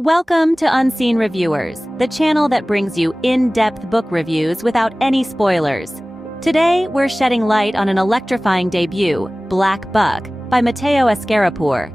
Welcome to Unseen Reviewers, the channel that brings you in-depth book reviews without any spoilers. Today, we're shedding light on an electrifying debut, Black Buck, by Mateo Askaripour.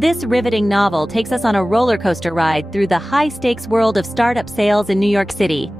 This riveting novel takes us on a roller coaster ride through the high-stakes world of startup sales in New York City,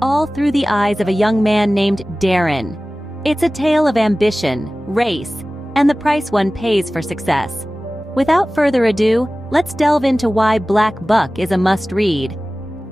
all through the eyes of a young man named Darren. It's a tale of ambition, race, and the price one pays for success. Without further ado, let's delve into why Black Buck is a must-read.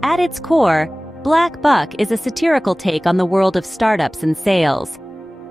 At its core, Black Buck is a satirical take on the world of startups and sales.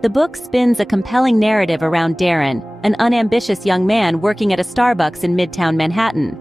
The book spins a compelling narrative around Darren, an unambitious young man working at a Starbucks in Midtown Manhattan.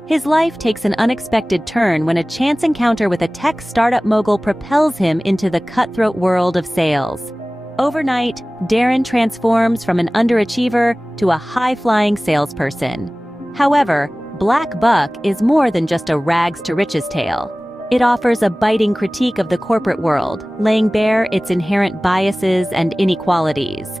His life takes an unexpected turn when a chance encounter with a tech startup mogul propels him into the cutthroat world of sales. Overnight, Darren transforms from an underachiever to a high-flying salesperson. However, Black Buck is more than just a rags-to-riches tale. It offers a biting critique of the corporate world, laying bare its inherent biases and inequalities.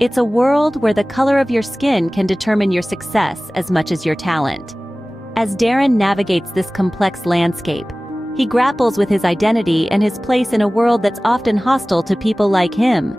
It's a world where the color of your skin can determine your success as much as your talent. As Darren navigates this complex landscape, he grapples with his identity and his place in a world that's often hostile to people like him.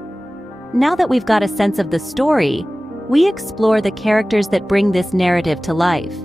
Now that we've got a sense of the story, we explore the characters that bring this narrative to life.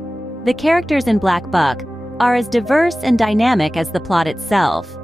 The characters in Black Buck are as diverse and dynamic as the plot itself.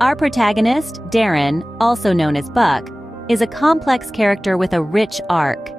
Our protagonist, Darren, also known as Buck, is a complex character with a rich arc.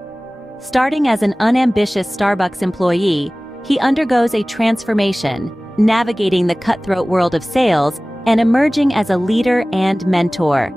Starting as an unambitious Starbucks employee, he undergoes a transformation, navigating the cutthroat world of sales and emerging as a leader and mentor.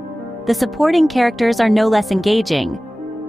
The supporting characters are no less engaging.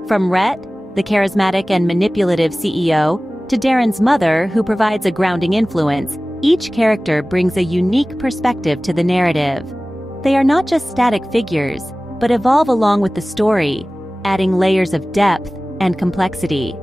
From Rhett, the charismatic and manipulative CEO, to Darren's mother, who provides a grounding influence, each character brings a unique perspective to the narrative. They are not just static figures, but evolve along with the story, adding layers of depth and complexity.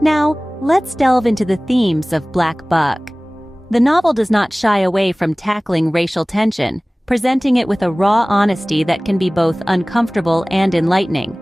Now, let's delve into the themes of Black Buck. The novel does not shy away from tackling racial tension, presenting it with a raw honesty that can be both uncomfortable and enlightening.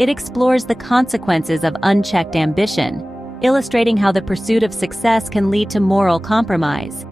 It explores the consequences of unchecked ambition, illustrating how the pursuit of success can lead to moral compromise.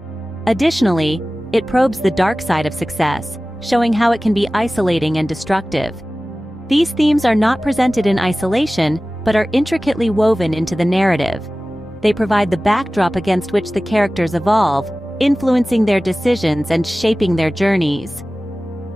Additionally, it probes the dark side of success, showing how it can be isolating and destructive. These themes are not presented in isolation, but are intricately woven into the narrative. They provide the backdrop against which the characters evolve, influencing their decisions and shaping their journeys.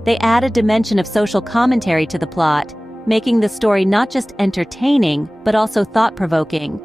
They add a dimension of social commentary to the plot, making the story not just entertaining, but also thought-provoking.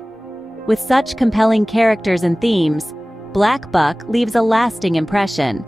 With such compelling characters and themes, Black Buck leaves a lasting impression.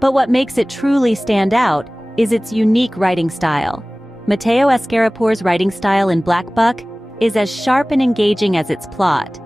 But what makes it truly stand out is its unique writing style. Mateo Askaripour's writing style in Black Buck is as sharp and engaging as its plot.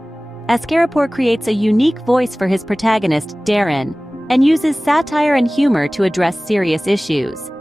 Askaripour creates a unique voice for his protagonist, Darren, and uses satire and humor to address serious issues.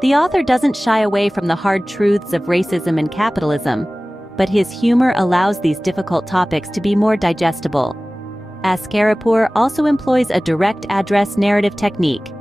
The author doesn't shy away from the hard truths of racism and capitalism, but his humor allows these difficult topics to be more digestible. Askaripour also employs a direct address narrative technique.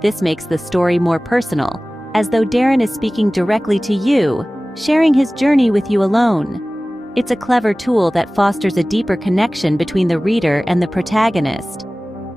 This makes the story more personal, as though Darren is speaking directly to you, sharing his journey with you alone. It's a clever tool that fosters a deeper connection between the reader and the protagonist.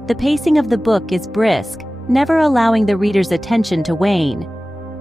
The pacing of the book is brisk, never allowing the reader's attention to wane.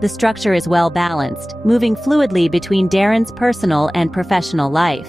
The structure is well balanced, moving fluidly between Darren's personal and professional life.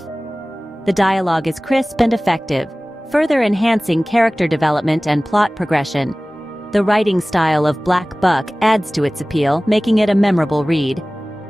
The dialogue is crisp and effective, further enhancing character development and plot progression. The writing style of Black Buck adds to its appeal, making it a memorable read.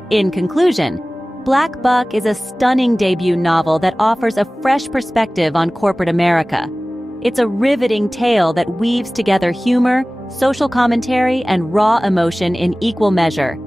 In conclusion, Black Buck is a stunning debut novel that offers a fresh perspective on corporate America. It's a riveting tale that weaves together humor, social commentary, and raw emotion in equal measure.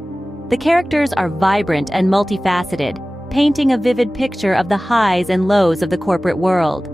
The characters are vibrant and multifaceted, painting a vivid picture of the highs and lows of the corporate world.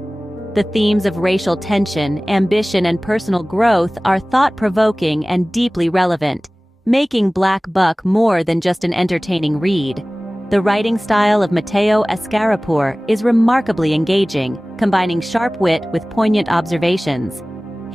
The themes of racial tension, ambition, and personal growth are thought-provoking and deeply relevant, making Black Buck more than just an entertaining read. The writing style of Mateo Askaripour is remarkably engaging, combining sharp wit with poignant observations.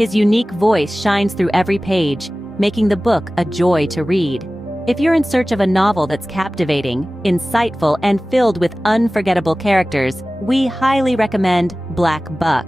His unique voice shines through every page, making the book a joy to read. If you're in search of a novel that's captivating, insightful, and filled with unforgettable characters, we highly recommend Black Buck.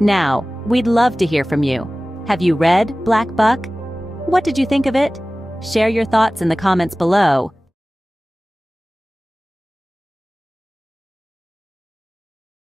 Now, We'd love to hear from you. Have you read Black Buck? What did you think of it? Share your thoughts in the comments below